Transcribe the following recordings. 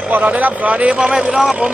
สวัสดีครับสวัสดีพ่อแม่พี่น้องครับผม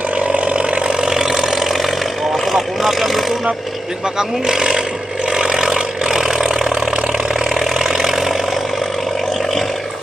ก็ขอบคุณนะครับทางยูทูบนะครับปิดปากกังมุ้ง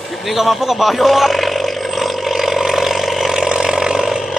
คลิปนี้ก็มาพบกับบาโยครับ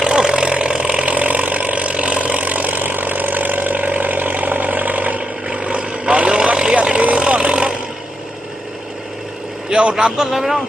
โอ้บาโยครับเรียกดีต้นนี้ครับเดี๋ยวรำต้นเลยพี่น้อง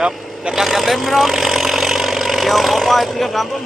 เดี๋ยวจัดจัดจัดเต็มพี่น้องเดี๋ยวเอาไปเตรียมทำต้น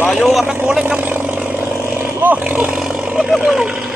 มาอยู่กับแม่โกเล็กครับโอ้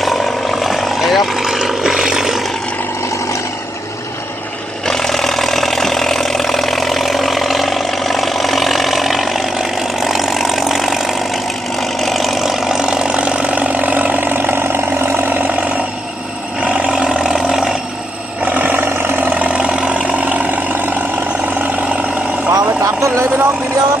สามต้นเลยพี่น้องทีเดียวครับ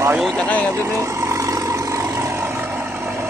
มาอยู่จะให้ครับทีนี้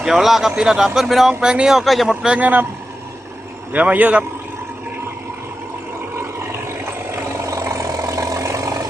เดี๋ยวลากครับทีละสามต้นพี่น้องแปลงนี้ก็ใกล้จะหมดแปลงแล้วนะครับ เหลือมาเยอะครับ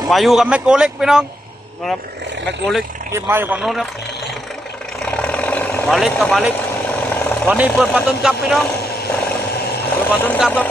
มาอยู่กับแมคโกเล็กพี่น้องนะครับแมคโกเล็กเก็บมาอยู่ฝั่งโน้นครับมาเล็กกับมาเล็กตอนนี้เปิดประตูกลับพี่น้องเปิดประตูกลับครับ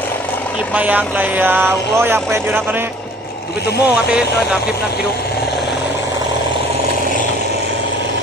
หยิบมายางไกลอ่าหกล้อยางเป็นอยู่นะตอนนี้ ดูเป็นตัวโม่ครับพี่ร้อยสามสิบนะกิโล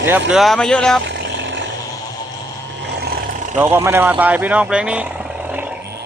เนี่ยครับเหลือไม่เยอะแล้วครับ เราก็ไม่ได้มาตายพี่น้องเพลงนี้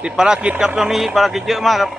ติดภารกิจครับตรงนี้ภารกิจเยอะมากครับ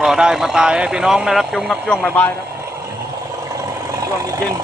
ก็ได้มาตายให้พี่น้องได้รับชมครับช่วงบ่ายๆครับช่วงเย็น